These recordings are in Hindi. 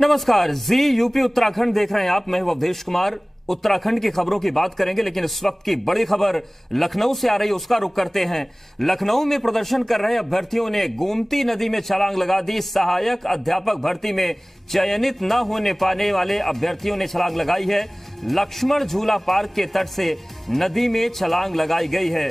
नमस्कार, जी यूपी उत्तराखंड देख रहे हैं आप। मैं अवधेश कुमार। उत्तराखंड की खबरों की बात करेंगे, लेकिन इस वक्त की बड़ी खबर लखनऊ से आ रही उसका रुख करते हैं। लखनऊ में प्रदर्शन कर रहे अभ्यर्थियों ने गोमती नदी में छलांग लगा दी। सहायक अध्यापक भर्ती में चयनित न होने पाने वाले अभ्यर्थियों ने छलांग लगाई है। लक्ष्मण झूला पार्क के तट से नदी में छलांग लगाई गई है।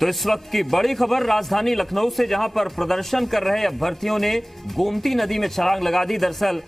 तो इस वक्त की बड़ी खबर राजधानी लखनऊ से, जहाँ पर प्रदर्शन कर रहे अभ्यर्थियों ने गोमती नदी में छलांग लगा दी। दरअसल,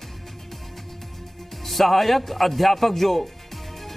सहायक अध्यापक जो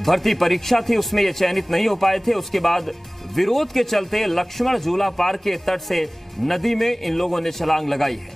भर्ती परीक्षा थी, उसमें ये चयनित नहीं हो पाए थे। उसके बाद विरोध के चलते लक्ष्मण झूला पार्क के तट से नदी में इन लोगों ने छलांग लगाई है।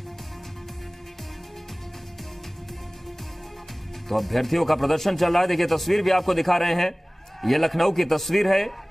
तो अभ्यर्थियों का प्रदर्शन चल रहा है। देखिए, तस्वीर भी आपको दिखा रहे हैं। यह लखनऊ की तस्वीर है।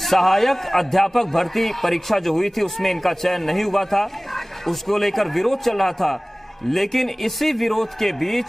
सहायक अध्यापक भर्ती परीक्षा जो हुई थी, उसमें इनका चयन नहीं हुआ था। उसको लेकर विरोध चल रहा था। लेकिन इसी विरोध के बीच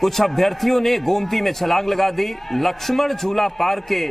कुछ अभ्यर्थियों ने गोमती में छलांग लगा दी। लक्ष्मण झूला पार्क के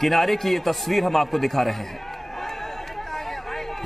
किनारे की ये तस्वीर हम आपको दिखा रहे हैं।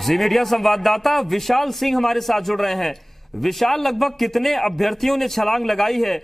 जी मीडिया संवाददाता विशाल सिंह हमारे साथ जुड़ रहे हैं। विशाल, लगभग कितने अभ्यर्थियों ने छलांग लगाई है?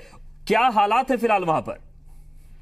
क्या हालात है फ़िलहाल वहाँ पर?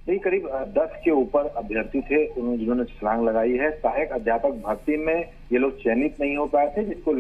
नहीं करीब दस के ऊपर अभ्यर्थी थे जिन्होंने छलांग लगाई है। सहायक अध्यापक भर्ती में ये लोग चयनित नहीं हो पाए थे, जिसको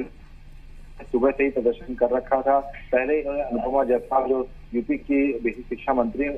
सुबह से ही प्रदर्शन कर रखा था। पहले अनुपमा जयपाल, जो यूपी की बेसिक शिक्षा मंत्री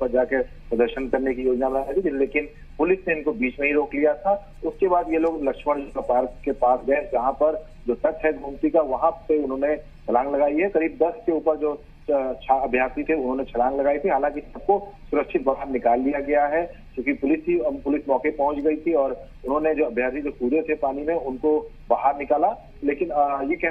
पर जाकर प्रदर्शन करने की योजना बनाई थी, लेकिन पुलिस ने इनको बीच में ही रोक लिया था। उसके बाद ये लोग लक्ष्मण पार्क के पास गए, जहाँ पर जो तट है गोमती का, वहाँ पे उन्होंने छलांग लगाई है। करीब दस के ऊपर जो अभ्यर्थी थे उन्होंने छलांग लगाई थी। हालाँकि सबको सुरक्षित बाहर निकाल लिया गया है क्योंकि पुलिस ही पुलिस मौके पहुँच गई थी और उन्होंने जो अभ्यर्थी जो कूदे थे पानी में उनको बाहर निकाला। लेकिन ये कह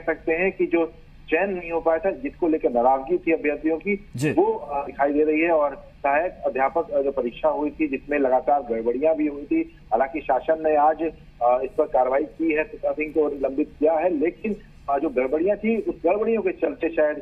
सकते हैं कि जो चयन नहीं हो पाया था जिसको लेकर नाराज़गी थी अभ्यर्थियों की वो दिखाई दे रही है और सहायक अध्यापक जो परीक्षा हुई थी जिसमें लगातार गड़बड़ियाँ भी हुई थी। हालाँकि शासन ने आज इस पर कार्रवाई की है सिंह को निलंबित किया है लेकिन जो गड़बड़ियाँ थी उस गड़बड़ियों के चलते शायद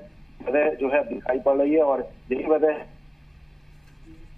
वजह जो है दिखाई पड़ रही है और यही वजह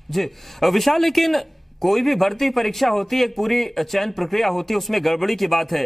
जी विशाल लेकिन कोई भी भर्ती परीक्षा होती है एक पूरी चयन प्रक्रिया होती है उसमें गड़बड़ी की बात है।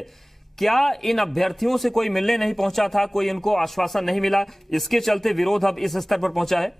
क्या इन अभ्यर्थियों से कोई मिलने नहीं पहुँचा था कोई इनको आश्वासन नहीं मिला? इसके चलते विरोध अब इस स्तर पर पहुँचा है।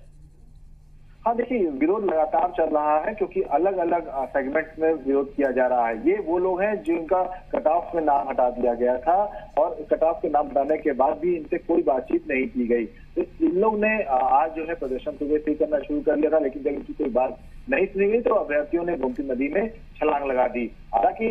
हाँ देखिए विरोध लगातार चल रहा है क्योंकि अलग अलग सेगमेंट में विरोध किया जा रहा है। ये वो लोग हैं जिनका कट ऑफ़ में नाम हटा दिया गया था और कट ऑफ़ के नाम हटाने के बाद भी इनसे कोई बातचीत नहीं की गई। इन लोग ने आज जो है प्रदर्शन सुबह से करना शुरू कर लिया था, लेकिन जब इनकी कोई बात नहीं सुनी गई तो अभ्यर्थियों ने गोमती नदी में छलांग लगा दी। हालाँकि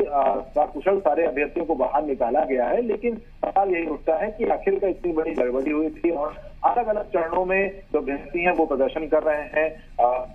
कुशल सारे अभ्यर्थियों को बाहर निकाला गया है, लेकिन सवाल यही उठता है कि आखिर का इतनी बड़ी गड़बड़ी हुई थी और अलग अलग चरणों में जो अभ्यर्थी हैं, वो प्रदर्शन कर रहे हैं।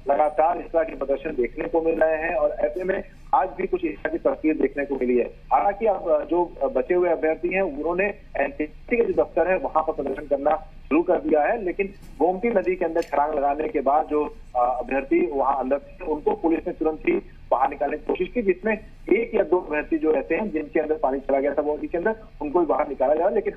लगातार इस तरह के प्रदर्शन देखने को मिल रहे हैं और ऐसे में आज भी कुछ इस तरह की तस्वीर देखने को मिली है। हालाँकि अब जो बचे हुए अभ्यर्थी हैं, उन्होंने एनसीसी के जो दफ्तर है, वहाँ पर प्रदर्शन करना शुरू कर दिया है, लेकिन गोमती नदी के अंदर छलांग लगाने के बाद जो अभ्यर्थी वहाँ अंदर थे, उनको पुलिस ने तुरंत ही बाहर निकालने की कोशिश की, जिसमें एक या दो अभ्यर्थी जो रहते हैं, जिनके अंदर पानी चला गया था, वो के अंदर उनको भी बाहर निकाला गया। लेकिन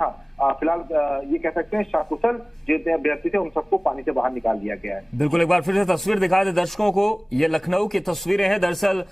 हाँ फ़िलहाल ये कह सकते हैं शाकुशल जितने अभ्यर्थी थे, उन सबको पानी से बाहर निकाल दिया गया है। बिल्कुल, एक बार फिर से तस्वीर दिखा दे दर्शकों को। ये लखनऊ की तस्वीरें हैं। दरअसल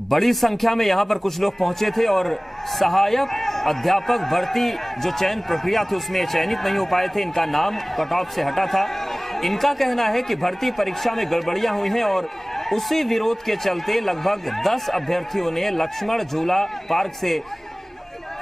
बड़ी संख्या में यहाँ पर कुछ लोग पहुँचे थे और सहायक अध्यापक भर्ती जो चयन प्रक्रिया थी उसमें चयनित नहीं हो पाए थे। इनका नाम कट ऑफ़ से हटा था। इनका कहना है कि भर्ती परीक्षा में गड़बड़ियाँ हुई हैं और उसी विरोध के चलते लगभग 10 अभ्यर्थियों ने लक्ष्मण झूला पार्क से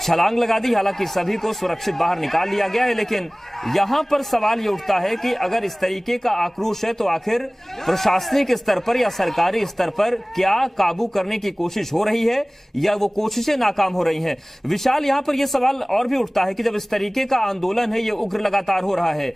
छलांग लगा दी। हालाँकि सभी को सुरक्षित बाहर निकाल लिया गया है, लेकिन यहाँ पर सवाल ये उठता है कि अगर इस तरीके का आक्रोश है तो आखिर प्रशासनिक स्तर पर या सरकारी स्तर पर क्या काबू करने की कोशिश हो रही है, या वो कोशिशें नाकाम हो रही हैं? विशाल, यहाँ पर यह सवाल और भी उठता है कि जब इस तरीके का आंदोलन है, ये उग्र लगातार हो रहा है,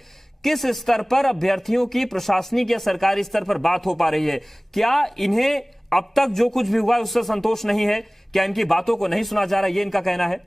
किस स्तर पर अभ्यर्थियों की प्रशासनिक या सरकारी स्तर पर बात हो पा रही है? क्या इन्हें अब तक जो कुछ भी हुआ है, उससे संतोष नहीं है? क्या इनकी बातों को नहीं सुना जा रहा है? ये इनका कहना है।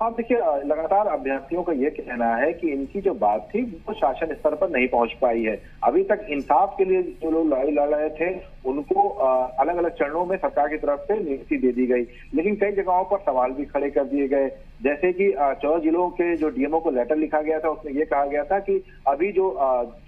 हाँ देखिए लगातार अभ्यर्थियों का ये कहना है कि इनकी जो बात थी, वो शासन स्तर पर नहीं पहुँच पाई है। अभी तक इंसाफ के लिए जो लोग लड़ाई लड़ रहे थे, उनको अलग अलग चरणों में सरकार की तरफ़ से नियुक्ति दे दी गई। लेकिन कई जगहों पर सवाल भी खड़े कर दिए गए। जैसे कि चौदह जिलों के जो डीएमओ को लेटर लिखा गया था, उसमें ये कहा गया था कि अभी जो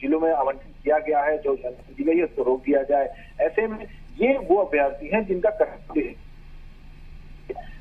जिलों में आवंटित किया गया है, जो दी गई है, उसको रोक दिया जाए। ऐसे में ये वो अभ्यर्थी हैं जिनका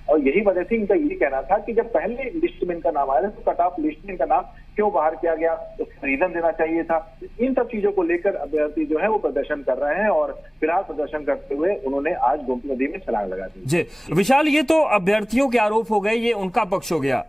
और यही वजह से इनका ये कहना था कि जब पहले लिस्ट में इनका नाम आया था तो कट ऑफ़ लिस्ट में इनका नाम क्यों बाहर किया गया? उसका रीजन देना चाहिए था। इन सब चीज़ों को लेकर अभ्यर्थी जो है, वो प्रदर्शन कर रहे हैं और फ़िलहाल प्रदर्शन करते हुए उन्होंने आज गोमती नदी में छलांग लगा दी। जी, विशाल, ये तो अभ्यर्थियों के आरोप हो गए, ये उनका पक्ष हो गया।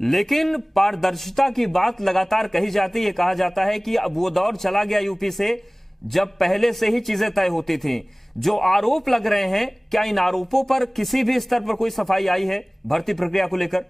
लेकिन पारदर्शिता की बात लगातार कही जाती है, कहा जाता है कि अब वो दौर चला गया यूपी से। जब पहले से ही चीज़ें तय होती थी, जो आरोप लग रहे हैं, क्या इन आरोपों पर किसी भी स्तर पर कोई सफ़ाई आई है भर्ती प्रक्रिया को लेकर?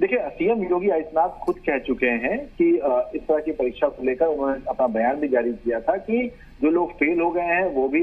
देखिए, सीएम योगी आदित्यनाथ खुद कह चुके हैं कि इस तरह की परीक्षा को लेकर उन्होंने अपना बयान भी जारी किया था कि जो लोग फेल हो गए हैं, वो भी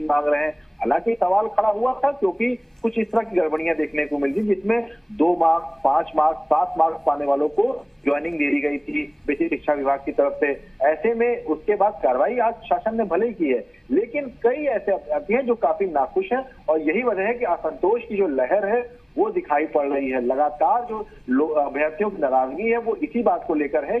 मांग रहे हैं। हालाँकि सवाल खड़ा हुआ था, क्योंकि कुछ इस तरह की गड़बड़ियाँ देखने को मिली, जिसमें दो मार्क्स, पाँच मार्क्स, सात मार्क्स पाने वालों को ज्वाइनिंग दे दी गई थी बेसिक शिक्षा विभाग की तरफ़ से। ऐसे में उसके बाद कार्रवाई आज शासन ने भले ही की है, लेकिन कई ऐसे अभ्यर्थी हैं जो काफ़ी नाखुश हैं, और यही वजह है कि असंतोष की जो लहर है, वो दिखाई पड़ रही है। लगातार जो अभ्यर्थियों की नाराज़गी है, वो इसी बात को लेकर है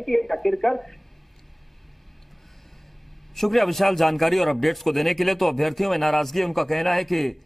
कि आखिरकार शुक्रिया विशाल जानकारी और अपडेट्स को देने के लिए। तो अभ्यर्थियों में नाराज़गी उनका कहना है कि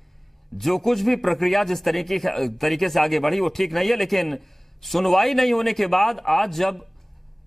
जो कुछ भी प्रक्रिया जिस तरीके तरीके से आगे बढ़ी वो ठीक नहीं है, लेकिन सुनवाई नहीं होने के बाद आज जब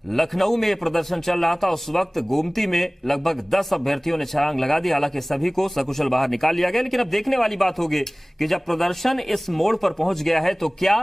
लखनऊ में प्रदर्शन चल रहा था, उस वक्त गोमती में लगभग 10 अभ्यर्थियों ने छलांग लगा दी। हालाँकि सभी को सकुशल बाहर निकाल लिया गया। लेकिन अब देखने वाली बात होगी कि जब प्रदर्शन इस मोड़ पर पहुँच गया है तो क्या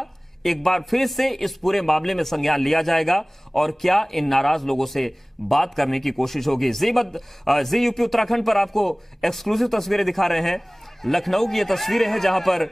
एक बार फिर से इस पूरे मामले में संज्ञान लिया जाएगा और क्या इन नाराज़ लोगों से बात करने की कोशिश होगी। जी बद जी यूपी उत्तराखंड पर आपको एक्सक्लूसिव तस्वीरें दिखा रहे हैं। लखनऊ की ये तस्वीरें हैं जहाँ पर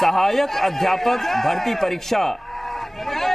सहायक अध्यापक भर्ती परीक्षा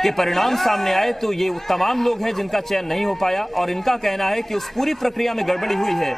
के परिणाम सामने आए तो ये तमाम लोग हैं जिनका चयन नहीं हो पाया और इनका कहना है कि उस पूरी प्रक्रिया में गड़बड़ी हुई है।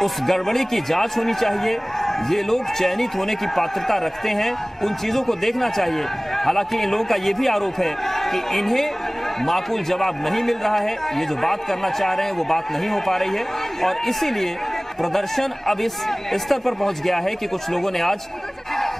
उस गड़बड़ी की जाँच होनी चाहिए। ये लोग चयनित होने की पात्रता रखते हैं, उन चीज़ों को देखना चाहिए। हालाँकि इन लोगों का ये भी आरोप है कि इन्हें माकूल जवाब नहीं मिल रहा है। ये जो बात करना चाह रहे हैं, वो बात नहीं हो पा रही है। और इसीलिए प्रदर्शन अब इस स्तर पर पहुँच गया है कि कुछ लोगों ने आज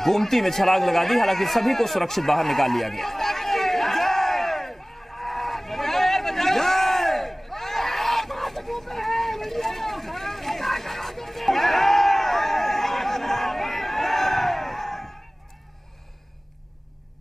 गोमती में छलांग लगा दी। हालाँकि सभी को सुरक्षित बाहर निकाल लिया गया।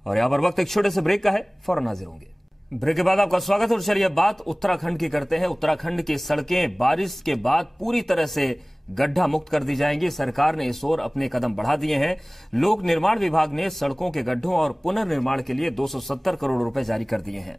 और यहाँ पर वक्त एक छोटे से ब्रेक का है, फ़ौरन हाजिर होंगे। ब्रेक के बाद आपका स्वागत है और चलिए बात उत्तराखंड की करते हैं। उत्तराखंड की सड़कें बारिश के बाद पूरी तरह से गड्ढा मुक्त कर दी जाएँगी। सरकार ने इस ओर अपने कदम बढ़ा दिए हैं। लोक निर्माण विभाग ने सड़कों के गड्ढों और पुनर्निर्माण के लिए 270 करोड़ रुपए जारी कर दिए हैं।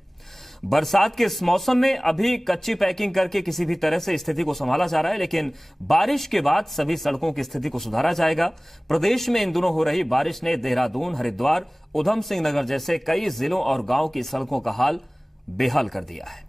बरसात के इस मौसम में अभी कच्ची पैकिंग करके किसी भी तरह से स्थिति को संभाला जा रहा है, लेकिन बारिश के बाद सभी सड़कों की स्थिति को सुधारा जाएगा। प्रदेश में इन दिनों हो रही बारिश ने देहरादून, हरिद्वार उधम सिंह नगर जैसे कई जिलों और गाँव की सड़कों का हाल बेहाल कर दिया है।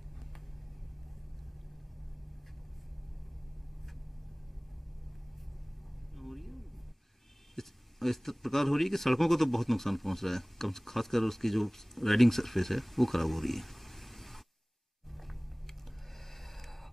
इस प्रकार हो रही है कि सड़कों को तो बहुत नुकसान पहुँच रहा है। कम खासकर उसकी जो राइडिंग सरफेस है, वो खराब हो रही है।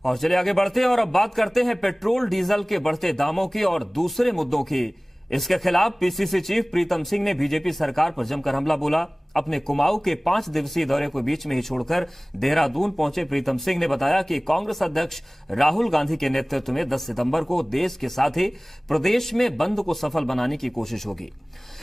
और चलिए आगे बढ़ते हैं और अब बात करते हैं पेट्रोल, डीजल के बढ़ते दामों की और दूसरे मुद्दों की। इसके खिलाफ पीसीसी चीफ प्रीतम सिंह ने बीजेपी सरकार पर जमकर हमला बोला। अपने कुमाऊ के पाँच दिवसीय दौरे को बीच में ही छोड़कर देहरादून पहुँचे प्रीतम सिंह ने बताया कि कांग्रेस अध्यक्ष राहुल गांधी के नेतृत्व में 10 सितंबर को देश के साथ ही प्रदेश में बंद को सफल बनाने की कोशिश होगी।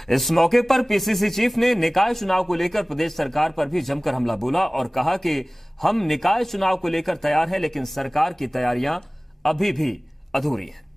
इस मौके पर पीसीसी चीफ ने निकाय चुनाव को लेकर प्रदेश सरकार पर भी जमकर हमला बोला और कहा कि हम निकाय चुनाव को लेकर तैयार हैं, लेकिन सरकार की तैयारियाँ अभी भी अधूरी हैं।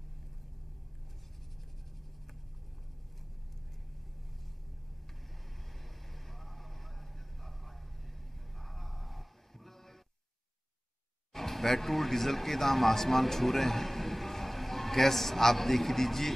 पेट्रोल, डीजल के दाम आसमान छू रहे हैं। गैस आप देख लीजिए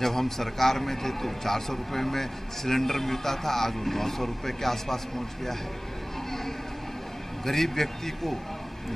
जब हम सरकार में थे तो चार सौ रुपये में सिलेंडर मिलता था, आज वो नौ सौ रुपये के आसपास पहुँच गया है। गरीब व्यक्ति को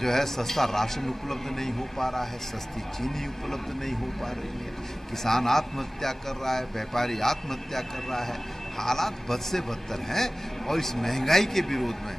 जो है सस्ता राशन उपलब्ध नहीं हो पा रहा है, सस्ती चीनी उपलब्ध नहीं हो पा रही है। किसान आत्महत्या कर रहा है, व्यापारी आत्महत्या कर रहा है। हालात बद से बदतर हैं और इस महँगाई के विरोध में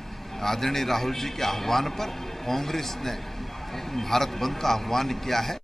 आदरणीय राहुल जी के आह्वान पर कांग्रेस ने भारत बंद का आह्वान किया है।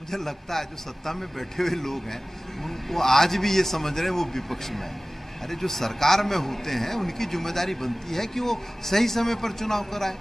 मुझे लगता है जो सत्ता में बैठे हुए लोग हैं, उनको आज भी ये समझ रहे हैं, वो विपक्ष में अरे, जो सरकार में होते हैं, उनकी ज़िम्मेदारी बनती है कि वो सही समय पर चुनाव कराए।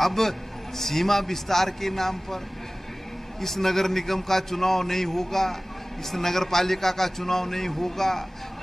अब सीमा विस्तार के नाम पर, इस नगर निगम का चुनाव नहीं होगा, इस नगर पालिका का चुनाव नहीं होगा,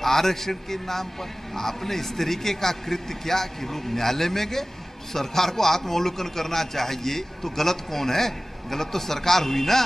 आरक्षण के नाम पर आपने इस तरीके का कृत्य किया कि लोग न्यायालय में गए सरकार को आत्मावलोकन करना चाहिए तो गलत कौन है? गलत तो सरकार हुई ना।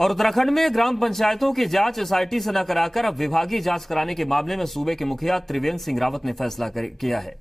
और उत्तराखंड में ग्राम पंचायतों की जाँच एसआईटी से न कराकर अब विभागीय जाँच कराने के मामले में सूबे के मुखिया त्रिवेंद्र सिंह रावत ने फैसला किया है।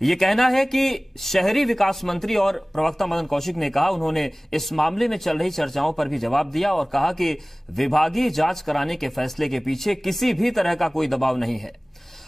ये कहना है कि शहरी विकास मंत्री और प्रवक्ता मदन कौशिक ने कहा, उन्होंने इस मामले में चल रही चर्चाओं पर भी जवाब दिया और कहा कि विभागीय जाँच कराने के फैसले के पीछे किसी भी तरह का कोई दबाव नहीं है।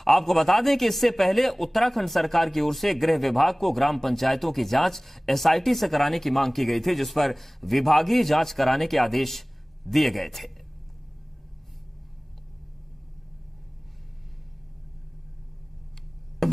आपको बता दें कि इससे पहले उत्तराखंड सरकार की ओर से गृह विभाग को ग्राम पंचायतों की जाँच एसआईटी से कराने की मांग की गई थी, जिस पर विभागीय जाँच कराने के आदेश दिए गए थे।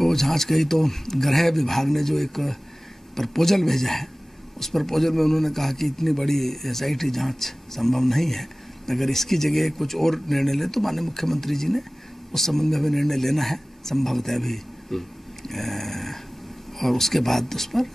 वो जाँच गई तो गृह विभाग ने जो एक प्रपोजल भेजा है उस प्रपोजल में उन्होंने कहा कि इतनी बड़ी एसआईटी जाँच संभव नहीं है। अगर इसकी जगह कुछ और निर्णय ले तो माननीय मुख्यमंत्री जी ने उस संबंध में हमें निर्णय लेना है संभवतः अभी और उसके बाद उस पर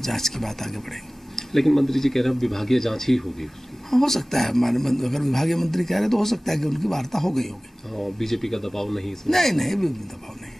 जाँच की बात आगे बढ़ेगी। लेकिन मंत्री जी कह रहे हैं विभागीय जाँच ही होगी हाँ हो सकता है। माननीय अगर विभागीय मंत्री कह रहे हैं तो हो सकता है कि उनकी वार्ता हो गई होगी। बीजेपी का दबाव नहीं नहीं नहीं दबाव नहीं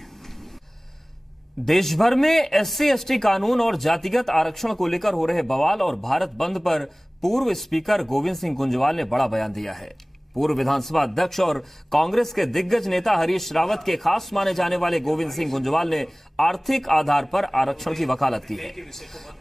देश भर में एससी, एसटी कानून और जातिगत आरक्षण को लेकर हो रहे बवाल और भारत बंद पर पूर्व स्पीकर गोविंद सिंह कुंजवाल ने बड़ा बयान दिया है। पूर्व विधानसभा अध्यक्ष और कांग्रेस के दिग्गज नेता हरीश रावत के खास माने जाने वाले गोविंद सिंह गुंजवाल ने आर्थिक आधार पर आरक्षण की वकालत की है।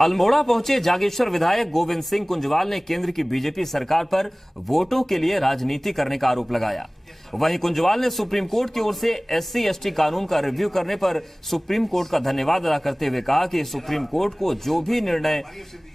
अल्मोड़ा पहुँचे जागेश्वर विधायक गोविंद सिंह कुंजवाल ने केंद्र की बीजेपी सरकार पर वोटों के लिए राजनीति करने का आरोप लगाया। वहीं कुंजवाल ने सुप्रीम कोर्ट की ओर से एससी एसटी कानून का रिव्यू करने पर सुप्रीम कोर्ट का धन्यवाद अदा करते हुए कहा कि सुप्रीम कोर्ट को जो भी निर्णय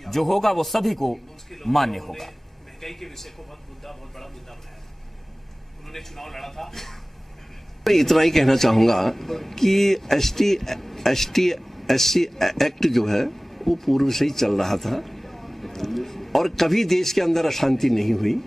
जो होगा वो सभी को मान्य होगा। मैं इतना ही कहना चाहूँगा कि S T S T S C act जो है, वो पूर्व से ही चल रहा था और कभी देश के अंदर अशांति नहीं हुई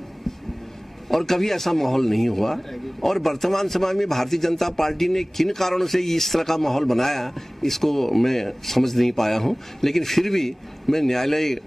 और कभी ऐसा माहौल नहीं हुआ और वर्तमान समय में भारतीय जनता पार्टी ने किन कारणों से इस तरह का माहौल बनाया, इसको मैं समझ नहीं पाया हूँ। लेकिन फिर भी मैं न्यायालय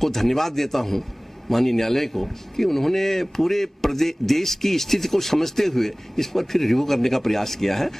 को धन्यवाद देता हूँ माननीय न्यायालय को कि उन्होंने पूरे देश की स्थिति को समझते हुए इस पर फिर रिव्यू करने का प्रयास किया है।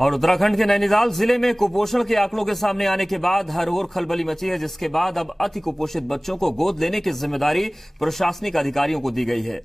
और उत्तराखंड के नैनीताल ज़िले में कुपोषण के आंकड़ों के सामने आने के बाद हर ओर खलबली मची है, जिसके बाद अब अति कुपोषित बच्चों को गोद लेने की ज़िम्मेदारी प्रशासनिक अधिकारियों को दी गई है।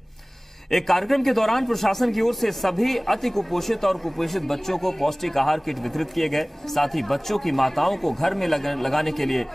एक कार्यक्रम के दौरान प्रशासन की ओर से सभी अति कुपोषित और कुपोषित बच्चों को पौष्टिक आहार किट वितरित किए गए। साथ ही बच्चों की माताओं को घर में लगाने के लिए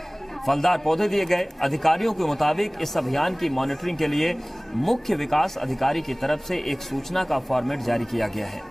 फलदार पौधे दिए गए। अधिकारियों के मुताबिक इस अभियान की मॉनिटरिंग के लिए मुख्य विकास अधिकारी की तरफ़ से एक सूचना का फॉर्मेट जारी किया गया है,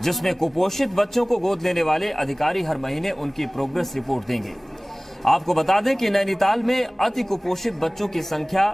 जिसमें कुपोषित बच्चों को गोद लेने वाले अधिकारी हर महीने उनकी प्रोग्रेस रिपोर्ट देंगे। आपको बता दें कि नैनीताल में अति कुपोषित बच्चों की संख्या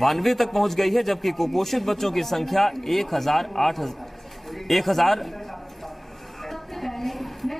बानवे तक पहुँच गई है, जबकि कुपोषित बच्चों की संख्या एक हज़ार आठ, एक हज़ार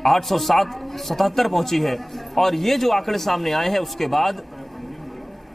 आठ सौ सात सतहत्तर पहुँची है। और ये जो आंकड़े सामने आए हैं, उसके बाद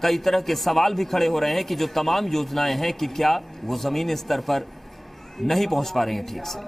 कई तरह के सवाल भी खड़े हो रहे हैं कि जो तमाम योजनाएँ हैं कि क्या वो ज़मीन स्तर पर नहीं पहुँच पा रही हैं ठीक से।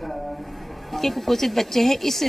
के कुपोषित बच्चे हैं। इस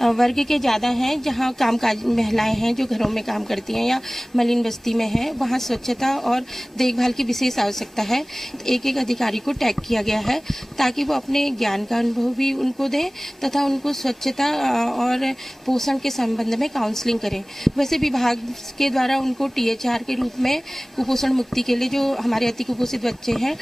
वर्ग के ज़्यादा हैं जहाँ कामकाज महिलाएँ हैं जो घरों में काम करती हैं या मलिन बस्ती में है, वहाँ स्वच्छता और देखभाल की विशेष आवश्यकता है। एक एक अधिकारी को टैग किया गया है ताकि वो अपने ज्ञान का अनुभव भी उनको दें तथा उनको स्वच्छता और पोषण के संबंध में काउंसलिंग करें। वैसे विभाग के द्वारा उनको टीएचआर के रूप में कुपोषण मुक्ति के लिए जो हमारे अति कुपोषित बच्चे हैं,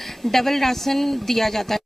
डबल राशन दिया जाता है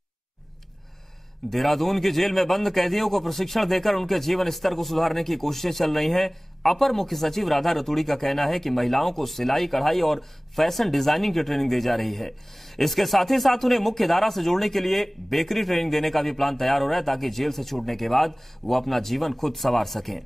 देहरादून की जेल में बंद कैदियों को प्रशिक्षण देकर उनके जीवन स्तर को सुधारने की कोशिशें चल रही हैं। अपर मुख्य सचिव राधा रतूड़ी का कहना है कि महिलाओं को सिलाई, कढ़ाई और फ़ैशन डिज़ाइनिंग की ट्रेनिंग दी जा रही है। इसके साथ ही साथ उन्हें मुख्य धारा से जोड़ने के लिए बेकरी ट्रेनिंग देने का भी प्लान तैयार हो रहा है ताकि जेल से छूटने के बाद वो अपना जीवन खुद संवार सकें।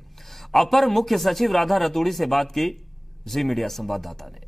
अपर मुख्य सचिव राधा रतूड़ी से बात की, जी मीडिया संवाददाता ने।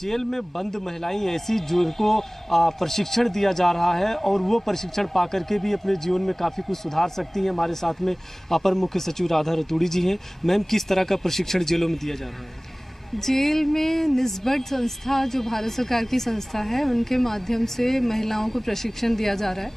जेल में बंद महिलाएँ ऐसी जिनको प्रशिक्षण दिया जा रहा है और वो प्रशिक्षण पा करके भी अपने जीवन में काफ़ी कुछ सुधार सकती हैं। हमारे साथ में अपर मुख्य सचिव राधा रतूड़ी जी हैं। मैम, किस तरह का प्रशिक्षण जेलों में दिया जा रहा है? जेल में निस्बत संस्था, जो भारत सरकार की संस्था है, उनके माध्यम से महिलाओं को प्रशिक्षण दिया जा रहा है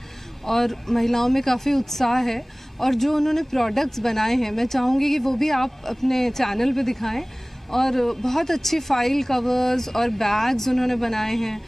और महिलाओं में काफ़ी उत्साह है और जो उन्होंने प्रोडक्ट्स बनाए हैं, मैं चाहूँगी कि वो भी आप अपने चैनल पे दिखाएँ। और बहुत अच्छी फ़ाइल कवर्स और बैग्स उन्होंने बनाए हैं।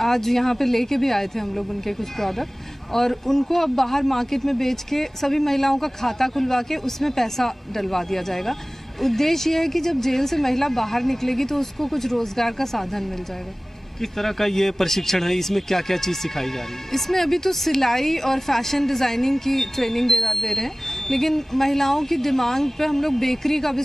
आज यहाँ पे लेके भी आए थे हम लोग उनके कुछ प्रोडक्ट और उनको अब बाहर मार्केट में बेच के सभी महिलाओं का खाता खुलवा के उसमें पैसा डलवा दिया जाएगा। उद्देश्य यह है कि जब जेल से महिला बाहर निकलेगी तो उसको कुछ रोज़गार का साधन मिल जाएगा। किस तरह का ये प्रशिक्षण है? इसमें क्या क्या चीज़ सिखाई जा रही है? इसमें अभी तो सिलाई और फ़ैशन डिज़ाइनिंग की ट्रेनिंग दे दे रहे हैं लेकिन महिलाओं की डिमांड पे हम लोग बेकरी का भी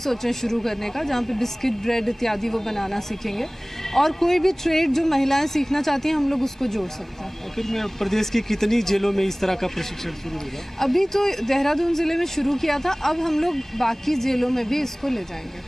सोच शुरू करने का जहाँ पे बिस्किट ब्रेड इत्यादि वो बनाना सीखेंगे। और कोई भी ट्रेड जो महिलाएँ सीखना चाहती हैं हम लोग उसको जोड़ सकते हैं। आखिर में प्रदेश की कितनी जेलों में इस तरह का प्रशिक्षण शुरू होगा अभी तो देहरादून ज़िले में शुरू किया था अब हम लोग बाकी जेलों में भी इसको ले जाएँगे।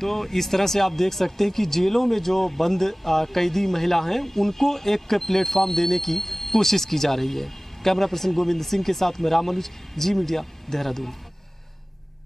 तो इस तरह से आप देख सकते हैं कि जेलों में जो बंद कैदी महिला हैं, उनको एक प्लेटफॉर्म देने की कोशिश की जा रही है। कैमरा पर्सन गोविंद सिंह के साथ मैं रामानुज, जी मीडिया, देहरादून।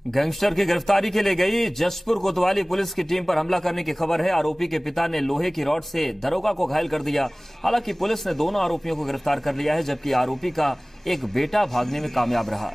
गैंगस्टर की गिरफ्तारी के लिए गई जसपुर कोतवाली पुलिस की टीम पर हमला करने की खबर है। आरोपी के पिता ने लोहे की रॉड से दरोगा को घायल कर दिया। हालाँकि पुलिस ने दोनों आरोपियों को गिरफ़्तार कर लिया है, जबकि आरोपी का एक बेटा भागने में कामयाब रहा।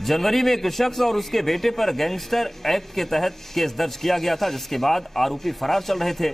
जनवरी में एक शख्स और उसके बेटे पर गैंगस्टर एक्ट के तहत केस दर्ज किया गया था, जिसके बाद आरोपी फरार चल रहे थे।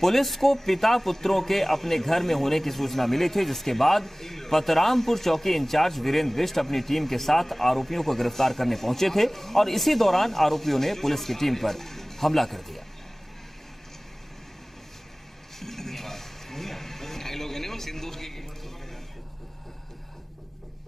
पुलिस को पिता पुत्रों के अपने घर में होने की सूचना मिली थी, जिसके बाद पतरामपुर चौकी इंचार्ज वीरेंद्र बिष्ट अपनी टीम के साथ आरोपियों को गिरफ़्तार करने पहुँचे थे और इसी दौरान आरोपियों ने पुलिस की टीम पर हमला कर दिया।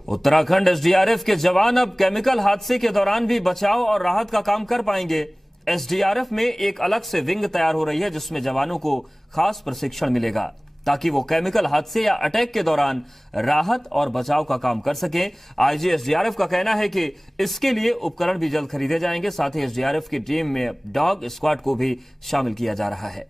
उत्तराखंड एसडीआरएफ के जवान अब केमिकल हादसे के दौरान भी बचाव और राहत का काम कर पाएँगे। एसडीआरएफ में एक अलग से विंग तैयार हो रही है, जिसमें जवानों को खास प्रशिक्षण मिलेगा, ताकि वो केमिकल हादसे या अटैक के दौरान राहत और बचाव का काम कर सकें। आईजी एसडीआरएफ का कहना है कि इसके लिए उपकरण भी जल्द खरीदे जाएँगे। साथ ही एसडीआरएफ की टीम में डॉग स्क्वाड को भी शामिल किया जा रहा है।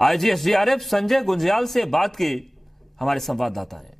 आईजी एसडीआरएफ संजय गुंजियाल से बात की हमारे संवाददाता ने।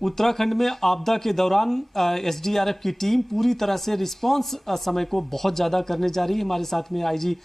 उत्तराखंड में आपदा के दौरान एसडीआरएफ की टीम पूरी तरह से रिस्पांस समय को बहुत ज़्यादा करने जा रही है। हमारे साथ में आईजी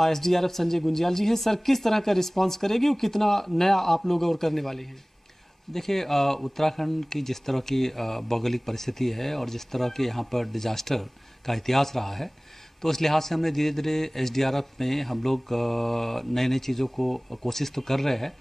एसडीआरएफ संजय गुंजियाल जी हैं। सर, किस तरह का रिस्पांस करेगी और कितना नया आप लोग और करने वाले हैं? देखिए उत्तराखंड की जिस तरह की भौगोलिक परिस्थिति है और जिस तरह के यहाँ पर डिजास्टर का इतिहास रहा है तो उस लिहाज से हमने धीरे धीरे एस में हम लोग नए नए चीज़ों को, कोशिश तो कर रहे हैं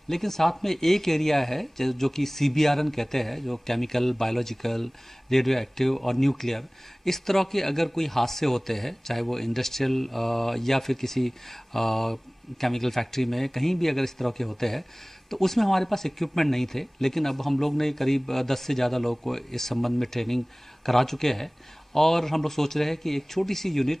लेकिन साथ में एक एरिया है जो कि सीबीआरएन कहते हैं, जो केमिकल बायोलॉजिकल रेडियो एक्टिव और न्यूक्लियर इस तरह के अगर कोई हादसे होते हैं, चाहे वो इंडस्ट्रियल या फिर किसी केमिकल फैक्ट्री में कहीं भी अगर इस तरह के होते हैं तो उसमें हमारे पास इक्विपमेंट नहीं थे। लेकिन अब हम लोग ने करीब दस से ज़्यादा लोगों को इस संबंध में ट्रेनिंग करा चुके हैं और हम लोग सोच रहे हैं कि एक छोटी सी यूनिट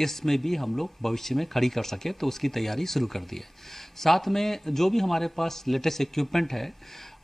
इसमें भी हम लोग भविष्य में खड़ी कर सके तो उसकी तैयारी शुरू कर दी है। साथ में जो भी हमारे पास लेटेस्ट इक्विपमेंट है,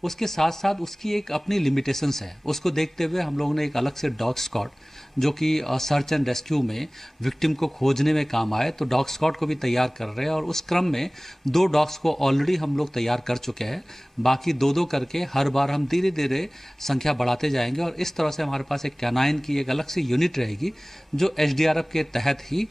उसके साथ साथ उसकी एक अपनी लिमिटेशंस है। उसको देखते हुए हम लोगों ने एक अलग से डॉग स्कॉट जो कि सर्च एंड रेस्क्यू में विक्टिम को खोजने में काम आए तो डॉग स्कॉट को भी तैयार कर रहे हैं और उस क्रम में दो डॉग्स को ऑलरेडी हम लोग तैयार कर चुके हैं। बाकी दो दो करके हर बार हम धीरे धीरे संख्या बढ़ाते जाएँगे और इस तरह से हमारे पास एक कैनाइन की एक अलग सी यूनिट रहेगी जो एचडीआरएफ के तहत ही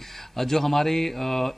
जो हमारे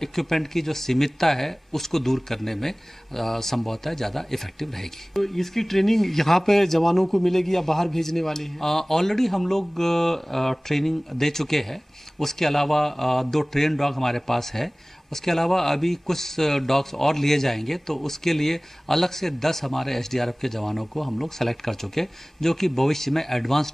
इक्विपमेंट की जो सीमितता है उसको दूर करने में संभवतः ज़्यादा इफ़ेक्टिव रहेगी। तो इसकी ट्रेनिंग यहाँ पे जवानों को मिलेगी या बाहर भेजने वाली हैं? ऑलरेडी हम लोग अ, ट्रेनिंग दे चुके हैं। उसके अलावा दो ट्रेन डॉग हमारे पास है। उसके अलावा अभी कुछ डॉग्स और लिए जाएँगे तो उसके लिए अलग से 10 हमारे एस के जवानों को हम लोग सेलेक्ट कर चुके जो कि भविष्य में एडवांस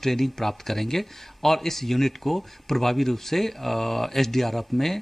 ट्रेनिंग प्राप्त करेंगे और इस यूनिट को प्रभावी रूप से एस में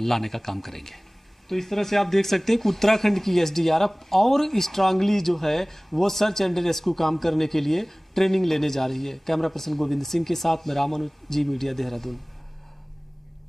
लाने का काम करेंगे। तो इस तरह से आप देख सकते हैं कि उत्तराखंड की एसडीआरएफ और स्ट्रांगली जो है, वो सर्च एंड रेस्क्यू काम करने के लिए ट्रेनिंग लेने जा रही है। कैमरा पर्सन गोविंद सिंह के साथ मैं रामानु जी मीडिया देहरादून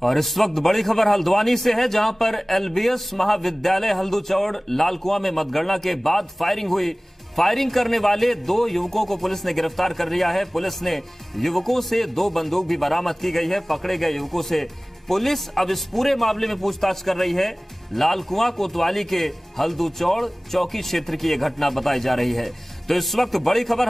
और इस वक्त बड़ी खबर हल्द्वानी से है, जहाँ पर एलबीएस महाविद्यालय हल्दूचौड़, लालकुआं में मतगणना के बाद फायरिंग हुई। फायरिंग करने वाले दो युवकों को पुलिस ने गिरफ़्तार कर लिया है। पुलिस ने युवकों से दो बंदूक भी बरामद की गई है। पकड़े गए युवकों से पुलिस अब इस पूरे मामले में पूछताछ कर रही है। लालकुआं कोतवाली के हल्दूचौड़ चौकी क्षेत्र की यह घटना बताई जा रही है। तो इस वक्त बड़ी खबर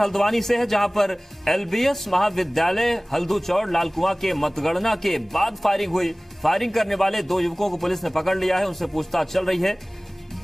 हल्द्वानी से है, जहाँ पर एलबीएस महाविद्यालय हल्दूचौड़ लालकुआं के मतगणना के बाद फायरिंग हुई। फायरिंग करने वाले दो युवकों को पुलिस ने पकड़ लिया है, उनसे पूछताछ चल रही है।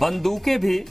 बंदूकें भी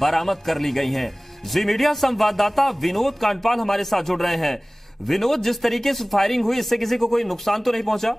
बरामद कर ली गई हैं। जी मीडिया संवाददाता विनोद कांडपाल हमारे साथ जुड़ रहे हैं। विनोद, जिस तरीके से फायरिंग हुई, इससे किसी को कोई नुकसान तो नहीं पहुँचा?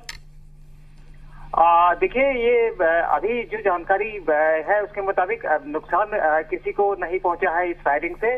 देखिए, ये अभी जो जानकारी है उसके मुताबिक नुकसान किसी को नहीं पहुँचा है इस फायरिंग से।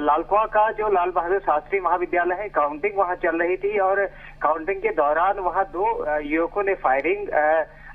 लालकुआ का जो लाल बहादुर शास्त्री महाविद्यालय है काउंटिंग वहाँ चल रही थी और काउंटिंग के दौरान वहाँ दो युवकों ने फायरिंग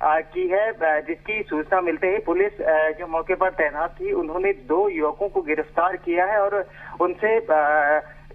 की है जिसकी सूचना मिलते ही पुलिस जो मौके पर तैनात थी, उन्होंने दो युवकों को गिरफ़्तार किया है और उनसे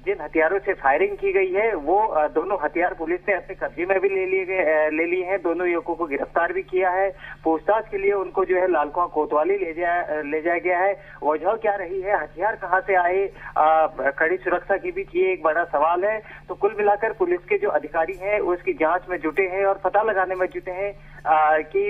जिन हथियारों से फायरिंग की गई है, वो दोनों हथियार पुलिस ने अपने कब्जे में भी ले लिए गए ले लिए हैं। दोनों युवकों को गिरफ़्तार भी किया है। पूछताछ के लिए उनको जो है लालकुआ कोतवाली ले जाया ले जाया गया है। वजह क्या रही है? हथियार कहाँ से आए? कड़ी सुरक्षा की भी ये एक बड़ा सवाल है। तो कुल मिलाकर पुलिस के जो अधिकारी हैं उसकी जाँच में जुटे हैं और पता लगाने में जुटे हैं कि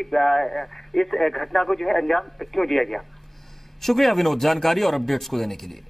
इस घटना को जो है अंजाम क्यों दिया गया। शुक्रिया विनोद। जानकारी और अपडेट्स को देने के लिए।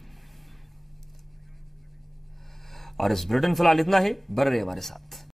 और इस ब्रिटेन फ़िलहाल इतना ही बर्रे हमारे साथ।